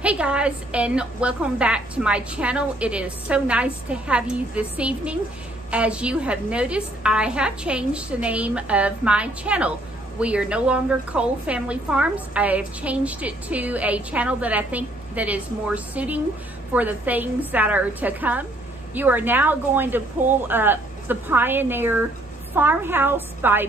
Hey guys, and welcome back to my channel. It is so nice to have you this evening. As you have noticed, I have changed the name of my channel. We are no longer Cole Family Farms. I have changed it to a channel that I think that is more suiting for the things that are to come. You are now going to pull up the Pioneer Farmhouse by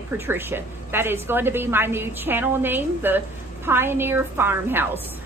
Patricia. That is going to be my new channel name, the Pioneer Farmhouse.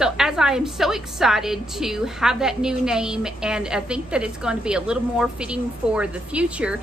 So as I am so excited to have that new name and I think that it's going to be a little more fitting for the future,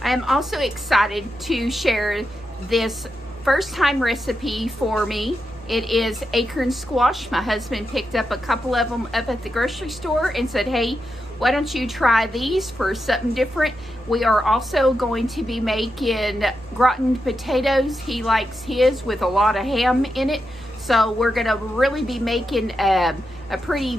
I am also excited to share this first time recipe for me. It is acorn squash. My husband picked up a couple of them up at the grocery store and said, hey, why don't you try these for something different? We are also going to be making gratin potatoes. He likes his with a lot of ham in it. So we're gonna really be making a, a pretty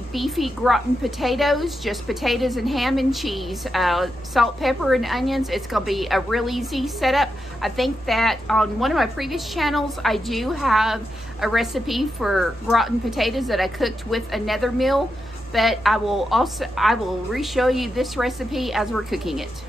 beefy gratin potatoes, just potatoes and ham and cheese, uh, salt, pepper, and onions. It's gonna be a real easy setup. I think that on one of my previous channels, I do have a recipe for gratin potatoes that I cooked with another meal, but I will also, I will re-show you this recipe as we're cooking it.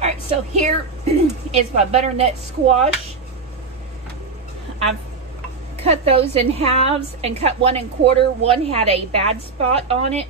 All right, so here is my butternut squash. I've cut those in halves and cut one in quarter. One had a bad spot on it.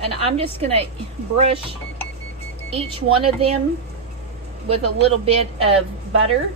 And I'm just gonna brush each one of them with a little bit of butter.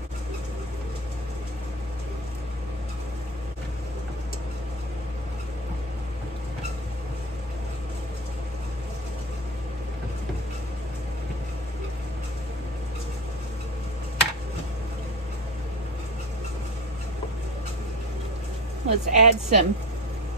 Let's add some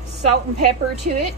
salt and pepper to it.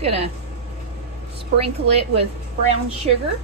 Gonna sprinkle it with brown sugar.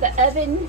The oven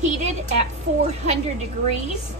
heated at 400 degrees.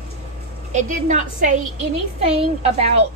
It did not say anything about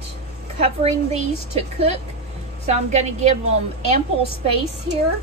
covering these to cook, so I'm going to give them ample space here.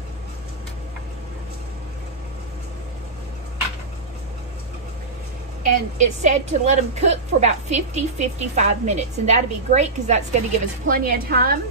And it said to let them cook for about 50, 55 minutes. And that'd be great because that's going to give us plenty of time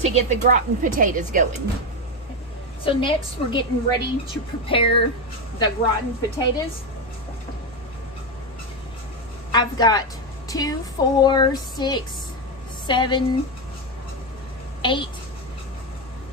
to get the gratin potatoes going. So next we're getting ready to prepare the gratin potatoes. I've got two, four, six, seven, eight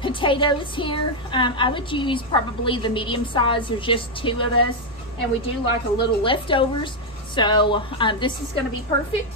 potatoes here. Um, I would use probably the medium size. There's just two of us and we do like a little leftovers. So um, this is gonna be perfect.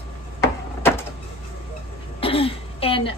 and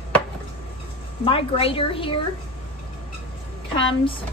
my grater here comes.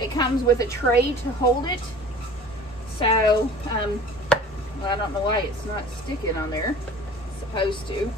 It comes with a tray to hold it. So um, well, I don't know why it's not sticking on there. It's supposed to.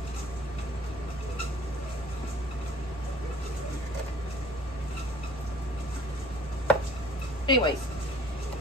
Anyways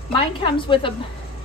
mine comes with a,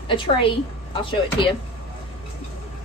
a tray. I'll show it to you.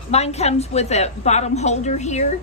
Mine comes with a bottom holder here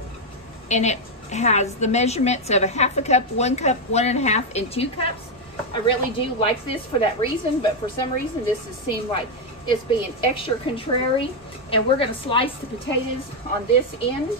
and it has the measurements of a half a cup, one cup, one and a half, and two cups. I really do like this for that reason, but for some reason this has seemed like it's being extra contrary. And we're gonna slice the potatoes on this end.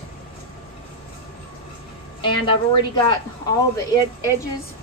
And I've already got all the ed edges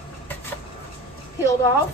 peeled off.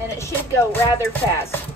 And it should go rather fast.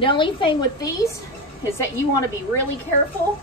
The only thing with these is that you want to be really careful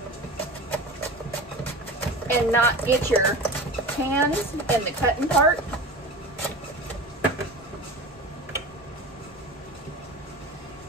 and not get your hands in the cutting part.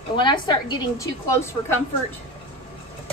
And when I start getting too close for comfort,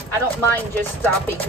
I don't mind just stopping.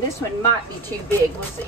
this might be too big. We'll see.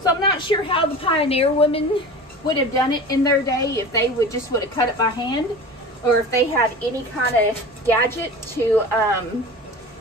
So I'm not sure how the pioneer women would have done it in their day if they would just would have cut it by hand or if they had any kind of gadget to um,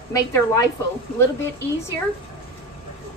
make their life a little bit easier.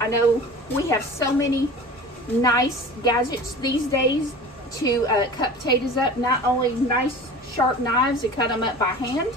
I know we have so many nice gadgets these days to uh, cut potatoes up. Not only nice sharp knives to cut them up by hand,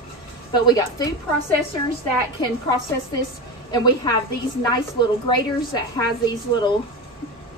but we got food processors that can process this. And we have these nice little graters that has these little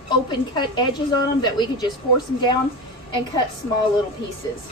open cut edges on them that we could just force them down and cut small little pieces.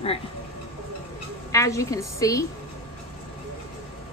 All right as you can see,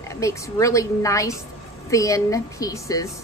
that makes really nice thin pieces.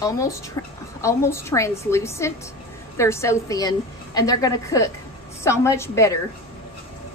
Almost, tra almost translucent. They're so thin and they're gonna cook so much better.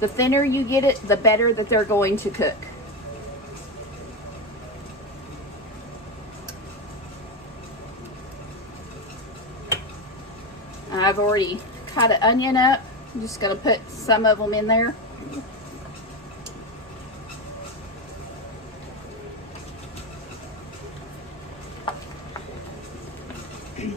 The thinner you get it, the better that they're going to cook. I've already cut an onion up. I'm just gonna put some of them in there.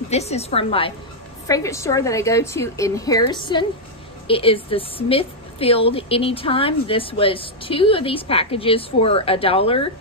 This is from my favorite store that I go to in Harrison. It is the Smithfield Anytime. This was two of these packages for a dollar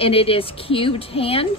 and it is cubed ham.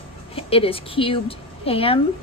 It is cubed ham,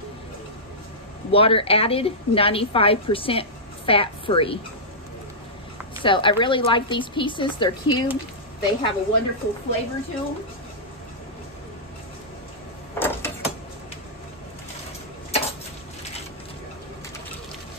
water added, 95% fat free. So I really like these pieces. They're cubed. They have a wonderful flavor to them.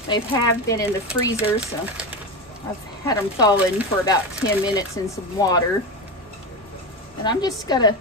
They have been in the freezer, so I've had them thawing for about 10 minutes in some water. And I'm just gonna,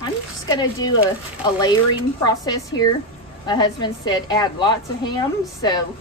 I'm just gonna do a, a layering process here. My husband said add lots of ham, so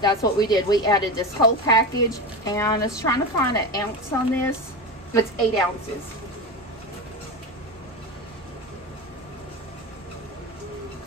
that's what we did. We added this whole package, and I was trying to find an ounce on this. It's eight ounces.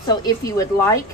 So if you would like,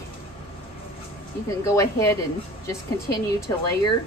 you can go ahead and just continue to layer.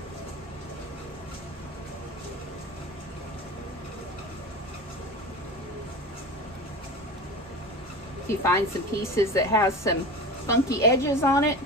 If you find some pieces that has some funky edges on it,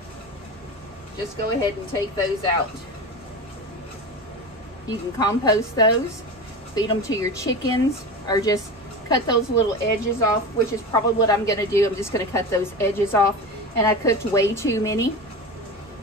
just go ahead and take those out. You can compost those, feed them to your chickens, or just cut those little edges off, which is probably what I'm gonna do. I'm just gonna cut those edges off. And I cooked way too many.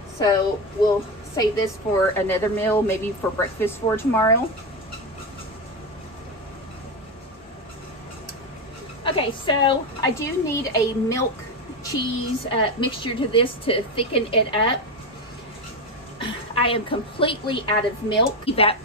So we'll save this for another meal, maybe for breakfast for tomorrow. Okay, so I do need a milk cheese uh, mixture to this to thicken it up. I am completely out of milk.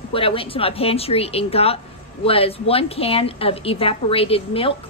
What I went to my pantry and got was one can of evaporated milk.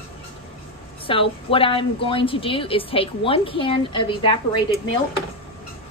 So what I'm going to do is take one can of evaporated milk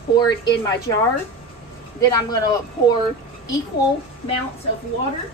pour it in my jar. Then I'm going to pour equal amounts of water.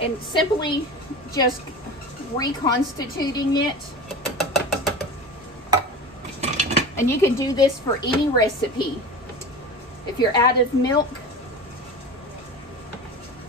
And simply just reconstituting it. And you can do this for any recipe. If you're out of milk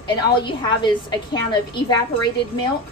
and all you have is a can of evaporated milk,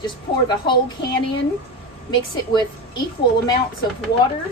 Just pour the whole can in, mix it with equal amounts of water,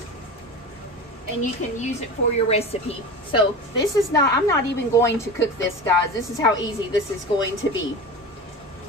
and you can use it for your recipe. So this is not, I'm not even going to cook this, guys. This is how easy this is going to be.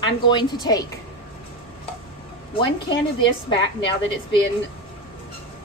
I'm going to take one can of this back now that it's been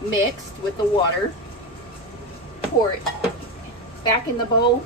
mixed with the water. Pour it back in the bowl.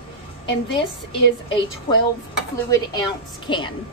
And this is a 12 fluid ounce can.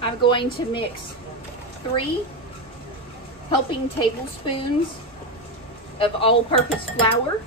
I'm going to mix three helping tablespoons of all-purpose flour.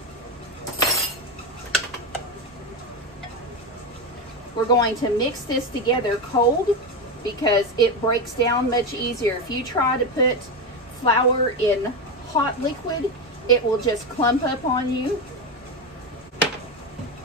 We're going to mix this together cold because it breaks down much easier. If you try to put flour in hot liquid, it will just clump up on you.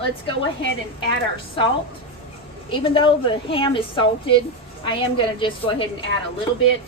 Let's go ahead and add our salt. Even though the ham is salted, I am going to just go ahead and add a little bit.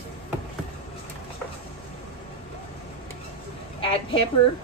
Add pepper.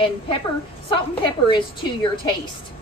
And pepper, salt and pepper is to your taste.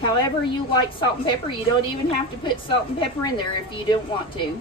However you like salt and pepper, you don't even have to put salt and pepper in there if you don't want to.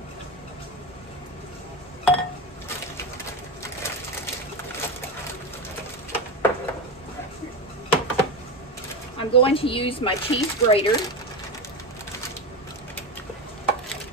I'm going to use my cheese grater.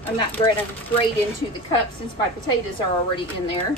I'm not going to grate into the cup since my potatoes are already in there.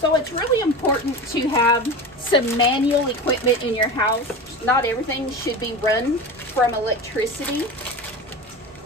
So it's really important to have some manual equipment in your house. Not everything should be run from electricity.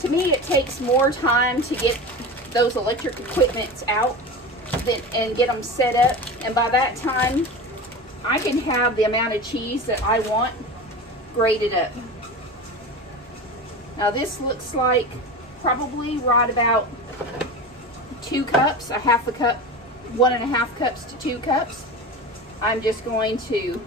To me, it takes more time to get those electric equipments out than, and get them set up. And by that time, I can have the amount of cheese that I want grated up. Now this looks like probably right about two cups, a half a cup one and a half cups to two cups. I'm just going to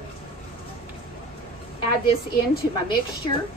add this into my mixture.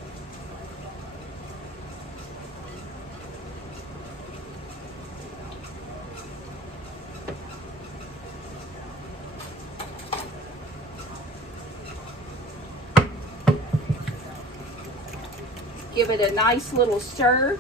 Give it a nice little stir.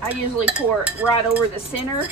I usually pour it right over the center.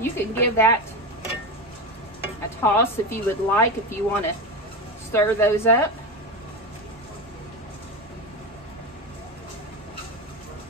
You can give that a toss if you would like, if you want to stir those up.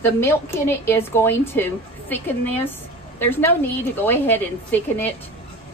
The milk in it is going to thicken this there's no need to go ahead and thicken it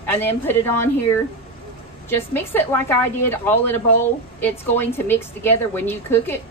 and then put it on here. Just mix it like I did all in a bowl. It's going to mix together when you cook it.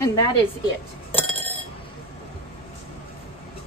And that is it.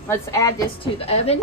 Let's add this to the oven.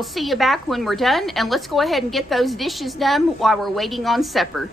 I'll see you back when we're done and let's go ahead and get those dishes done while we're waiting on supper.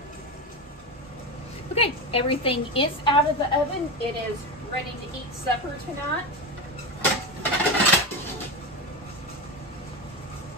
Okay, everything is out of the oven. It is ready to eat supper tonight.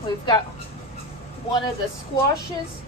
We've got one of the squashes.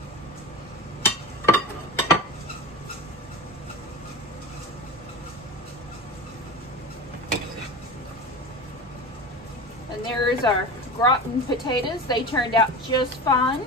And there's our gratin potatoes. They turned out just fine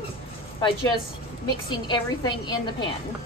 by just mixing everything in the pan.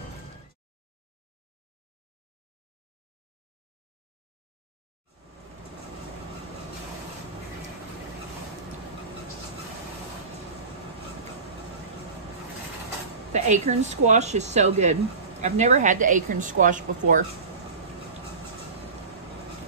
The acorn squash is so good. I've never had the acorn squash before.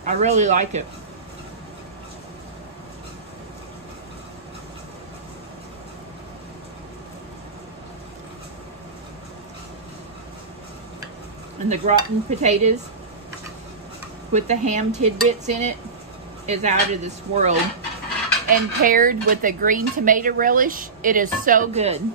I really like it. And the gratin potatoes with the ham tidbits in it is out of this world. And paired with the green tomato relish, it is so good.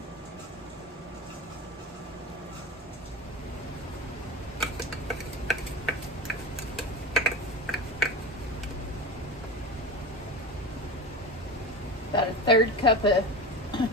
About a third cup of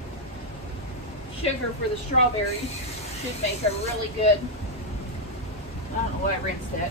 sugar for the strawberries. Should make a really good, Why I rinsed that.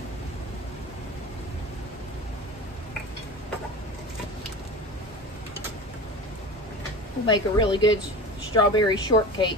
Will make a really good strawberry shortcake.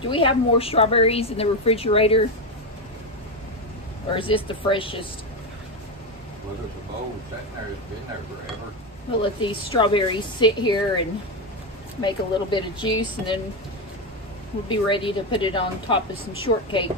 Do we have more strawberries in the refrigerator? Or is this the freshest? At the bowl sitting there, it's been there forever. We'll let these strawberries sit here and make a little bit of juice and then we'll be ready to put it on top of some shortcake.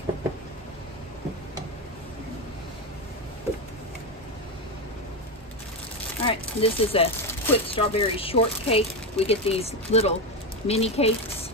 Alright, this is a quick strawberry shortcake. We get these little mini cakes.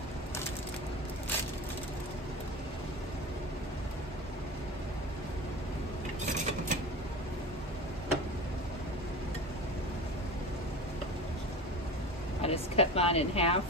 I just cut in half.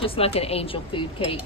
Just like an angel food cake.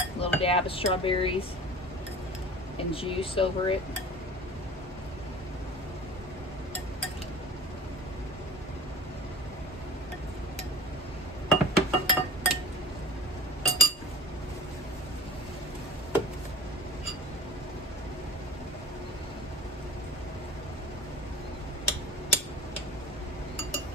A little dab of strawberries and juice over it.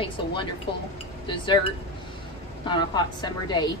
Makes a wonderful dessert on a hot summer day.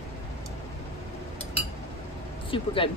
Super good.